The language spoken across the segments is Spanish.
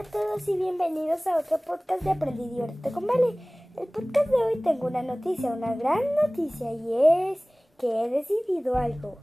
Hola a todos y bienvenidos a otro podcast de Aprendí Divierte con Vale. El podcast de hoy tengo una noticia, una gran noticia y es que he decidido algo.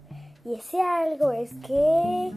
Y ese algo es que...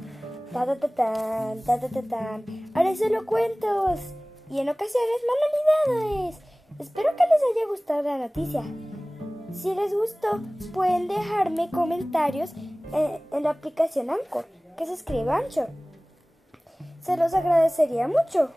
Ta ta ta tan, ta ta ta tan. Haré solo cuentos y en ocasiones manualidades. Espero que les haya gustado la noticia. Si les gustó, pueden dejarme comentarios eh, en, la aplicación Anchor, que se escribe Anchor. Se los agradecería mucho.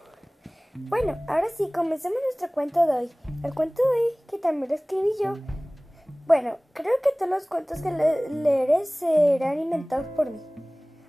Bueno, ahora sí, comencemos nuestro cuento de hoy. El cuento de hoy, que también lo escribí yo. Bueno, creo que todos los cuentos que leeré serán inventados por mí.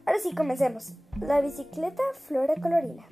Ahora sí, comencemos. La bicicleta Flora Colorina.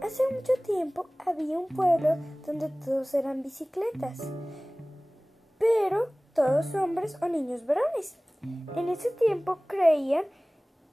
Hace mucho tiempo había un pueblo donde todos eran bicicletas, pero todos hombres o niños varones. En ese tiempo creían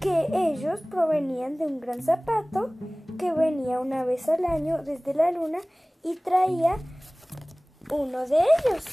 que ellos provenían de un gran zapato que venía una vez al año desde la luna y traía uno de ellos.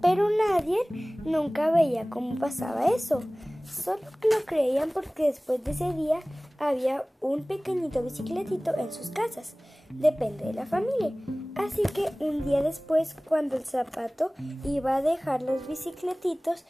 Pero nadie nunca veía cómo pasaba eso. Solo lo creían porque después de ese día había un pequeñito bicicletito en sus casas. Depende de la familia. Así que un día después, cuando el zapato iba a dejar los bicicletitos,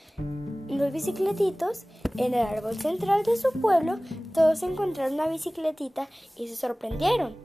los bicicletitos en el árbol central de su pueblo, todos encontraron una bicicletita y se sorprendieron.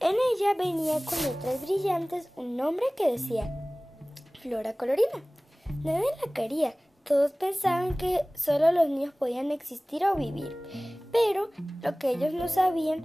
En ella venía con letras brillantes un nombre que decía Flora Colorina. Nadie la quería, todos pensaban que solo los niños podían existir o vivir, pero lo que ellos no sabían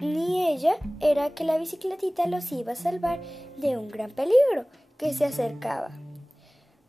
ni ella era que la bicicletita los iba a salvar de un gran peligro que se acercaba.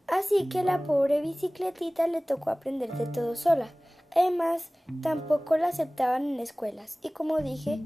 Así que la pobre bicicletita le tocó aprenderse todo sola. Además, tampoco la aceptaban en escuelas. Y como dije,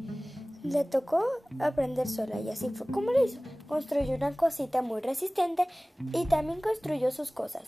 le tocó aprender sola y así fue como lo hizo. Construyó una cosita muy resistente y también construyó sus cosas.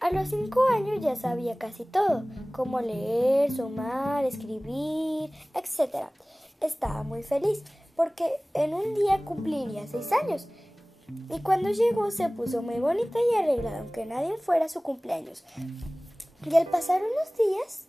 A los cinco años ya sabía casi todo, como leer, sumar, escribir, etc. Estaba muy feliz porque en un día cumpliría seis años. Y cuando llegó se puso muy bonita y arreglada, aunque nadie fuera su cumpleaños. Y al pasar unos días,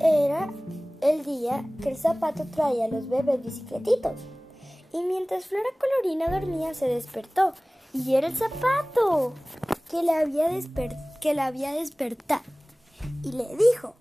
era el día que el zapato traía a los bebés bicicletitos. Y mientras Flora Colorina dormía, se despertó. Y era el zapato que la había, que la había despertado y le dijo,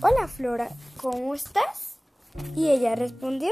Hola Flora, ¿cómo estás? Y ella respondió,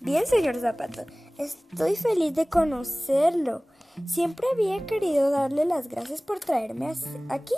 Bien, señor Zapato, estoy feliz de conocerlo. Siempre había querido darle las gracias por traerme aquí,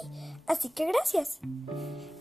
así que gracias.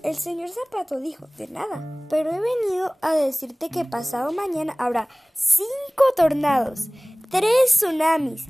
El señor Zapato dijo, de nada, pero he venido a decirte que pasado mañana habrá cinco tornados, tres tsunamis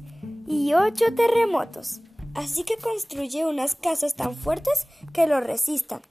y ocho terremotos. Así que construye unas casas tan fuertes que lo resistan.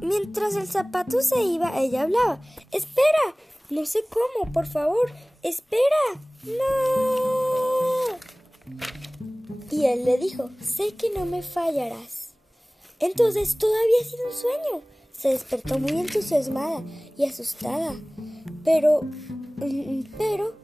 Mientras el zapato se iba, ella hablaba. Espera, no sé cómo, por favor, espera. No. Y él le dijo, sé que no me fallarás. Entonces todo había sido un sueño. Se despertó muy entusiasmada y asustada. Pero, mm, pero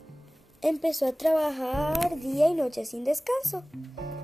empezó a trabajar día y noche sin descanso.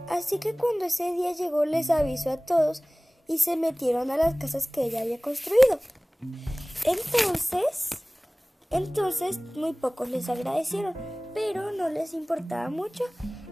Así que cuando ese día llegó les avisó a todos y se metieron a las casas que ella había construido. Entonces, entonces muy pocos les agradecieron, pero no les importaba mucho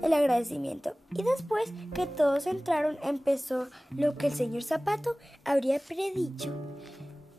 el agradecimiento. Y después que todos entraron empezó lo que el señor Zapato habría predicho.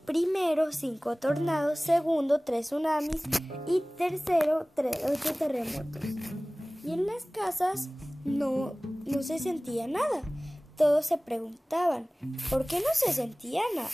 Primero, cinco tornados. Segundo, tres tsunamis. Y tercero, ocho terremotos. Y en las casas no, no se sentía nada. Todos se preguntaban, ¿por qué no se sentía nada?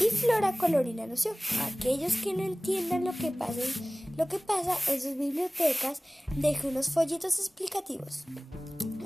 Y Flora Colorina anunció, aquellos que no entiendan lo que pasa, lo que pasa en sus bibliotecas, deje unos folletos explicativos.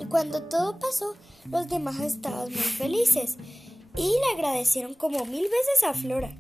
Y cuando todo pasó, los demás estaban muy felices y le agradecieron como mil veces a Flora.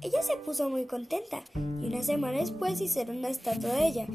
Ella se puso muy contenta y una semana después hicieron una estatua de ella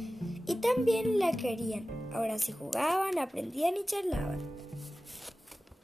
y también la querían. Ahora sí jugaban, aprendían y charlaban.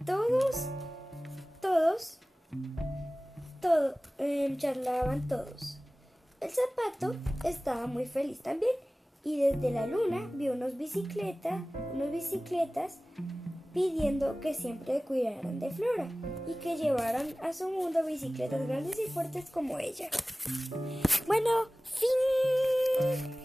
Todos, todos, todos, em, charlaban todos. El zapato estaba muy feliz también y desde la luna vio unos bicicletas, unos bicicletas pidiendo que siempre cuidaran de Flora y que llevaran a su mundo bicicletas grandes y fuertes como ella. Bueno, fin.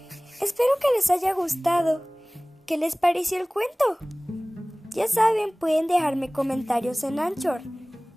Espero que les haya gustado. ¿Qué les pareció el cuento? Ya saben, pueden dejarme comentarios en Anchor.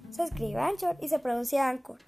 Se escribe Anchor y se pronuncia Anchor.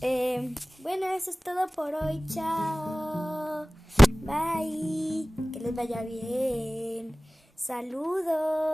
Eh, bueno, eso es todo por hoy. Chao. Bye. Que les vaya bien. Saludos.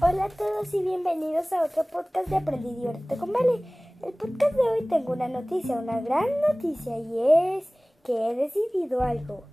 Hola a todos y bienvenidos a otro podcast de Aprendí Divierte con Vale. El podcast de hoy tengo una noticia, una gran noticia y es que he decidido algo.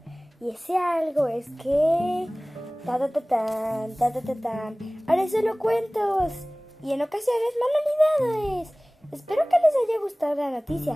Y ese algo es que... Ta ta ta ta ta ta solo cuentos y en ocasiones manualidades. Espero que les haya gustado la noticia.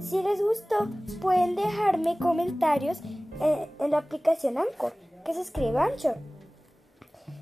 Si les gustó, pueden dejarme comentarios eh, en, la aplicación Anchor, que se escribe Anchor.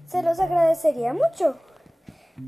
Se los agradecería mucho.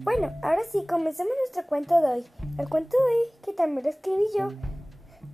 Bueno, ahora sí, comencemos nuestro cuento de hoy. El cuento de hoy, que también lo escribí yo.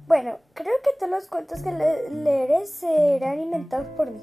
Bueno, creo que todos los cuentos que leeré serán inventados por mí.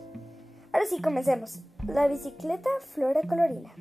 Ahora sí, comencemos. La bicicleta Flora Colorina.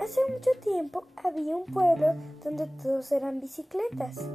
Hace mucho tiempo había un pueblo donde todos eran bicicletas,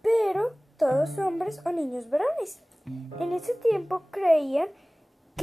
pero todos hombres o niños varones. En ese tiempo creían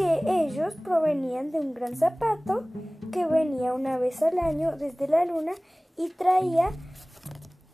ellos provenían de un gran zapato que venía una vez al año desde la luna y traía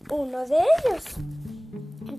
uno de ellos.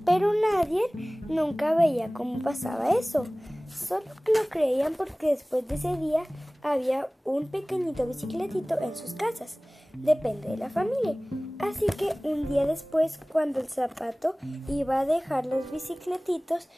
Pero nadie nunca veía cómo pasaba eso. Solo lo creían porque después de ese día había un pequeñito bicicletito en sus casas. Depende de la familia. Así que un día después, cuando el zapato iba a dejar los bicicletitos,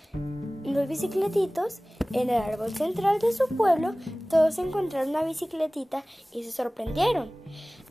los bicicletitos en el árbol central de su pueblo, todos encontraron una bicicletita y se sorprendieron.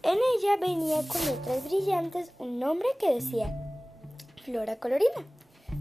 En ella venía con letras brillantes un nombre que decía Flora Colorina.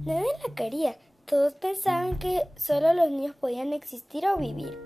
Nadie la quería, todos pensaban que solo los niños podían existir o vivir,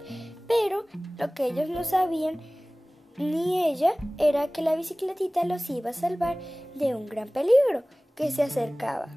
pero lo que ellos no sabían ni ella era que la bicicletita los iba a salvar de un gran peligro que se acercaba.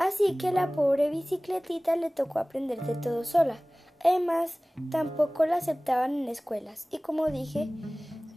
Así que la pobre bicicletita le tocó aprender de todo sola. Además, tampoco la aceptaban en escuelas y como dije,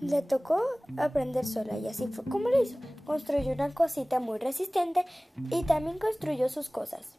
le tocó aprender sola y así fue como lo hizo. Construyó una cosita muy resistente y también construyó sus cosas.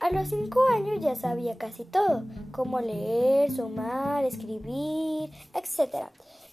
A los cinco años ya sabía casi todo, como leer, sumar, escribir, etc.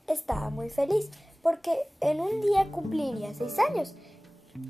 Estaba muy feliz porque en un día cumpliría seis años.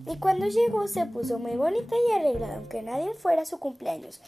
Y cuando llegó se puso muy bonita y arreglada, aunque nadie fuera su cumpleaños.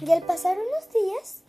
Y al pasar unos días,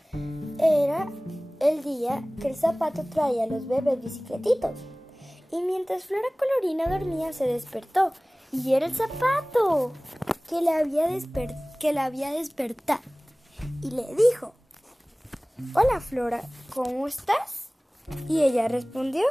era el día que el zapato traía a los bebés bicicletitos. Y mientras Flora Colorina dormía, se despertó. Y era el zapato que la había, que la había despertado y le dijo, Hola Flora, ¿cómo estás? Y ella respondió,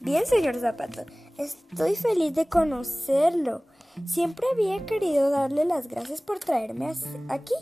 Bien, señor Zapato, estoy feliz de conocerlo. Siempre había querido darle las gracias por traerme aquí,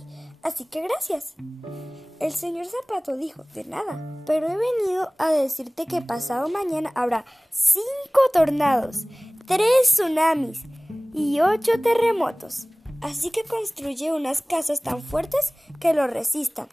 así que gracias. El señor Zapato dijo, de nada, pero he venido a decirte que pasado mañana habrá cinco tornados, tres tsunamis y ocho terremotos. Así que construye unas casas tan fuertes que lo resistan.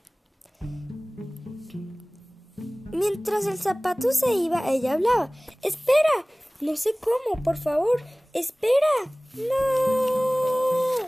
Mientras el zapato se iba, ella hablaba. Espera, no sé cómo, por favor, espera. No.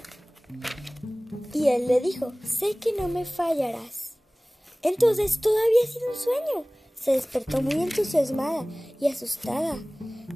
Y él le dijo, sé que no me fallarás. Entonces todavía ha sido un sueño. Se despertó muy entusiasmada y asustada.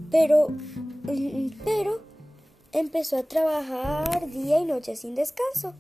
Pero, mm, pero empezó a trabajar día y noche sin descanso.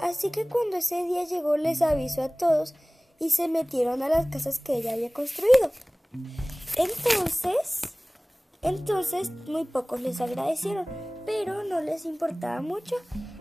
Así que cuando ese día llegó les avisó a todos y se metieron a las casas que ella había construido. Entonces, entonces muy pocos les agradecieron, pero no les importaba mucho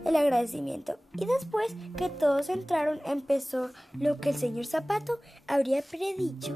el agradecimiento. Y después que todos entraron empezó lo que el señor Zapato habría predicho.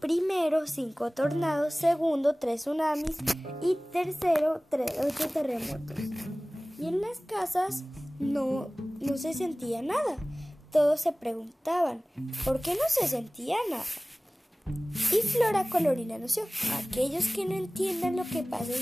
Primero, cinco tornados. Segundo, tres tsunamis. Y tercero, ocho terremotos. Y en las casas no, no se sentía nada. Todos se preguntaban, ¿por qué no se sentía nada? Y Flora Colorina anunció, aquellos que no entiendan lo que pasa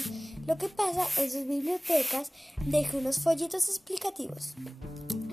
Lo que pasa en sus bibliotecas dejó unos folletos explicativos.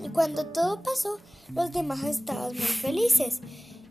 Y cuando todo pasó, los demás estaban muy felices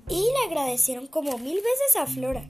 y le agradecieron como mil veces a Flora.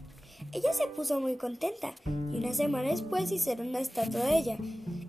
Ella se puso muy contenta y una semana después hicieron una estatua de ella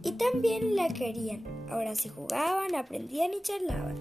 y también la querían. Ahora sí jugaban, aprendían y charlaban.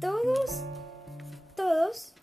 Todos, todos,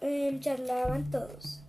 em, charlaban todos.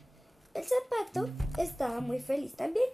El zapato estaba muy feliz también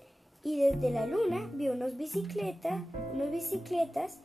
y desde la luna vio unos bicicletas, unos bicicletas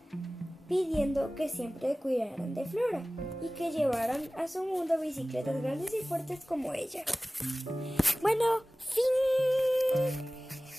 pidiendo que siempre cuidaran de Flora y que llevaran a su mundo bicicletas grandes y fuertes como ella. Bueno, fin.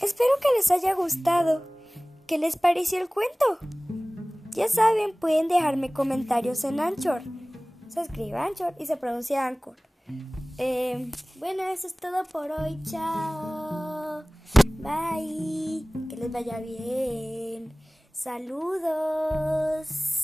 Espero que les haya gustado. ¿Qué les pareció el cuento? Ya saben, pueden dejarme comentarios en Anchor. Se escribe Anchor y se pronuncia Anchor. Eh, bueno, eso es todo por hoy. Chao. Bye. Que les vaya bien. Saludos.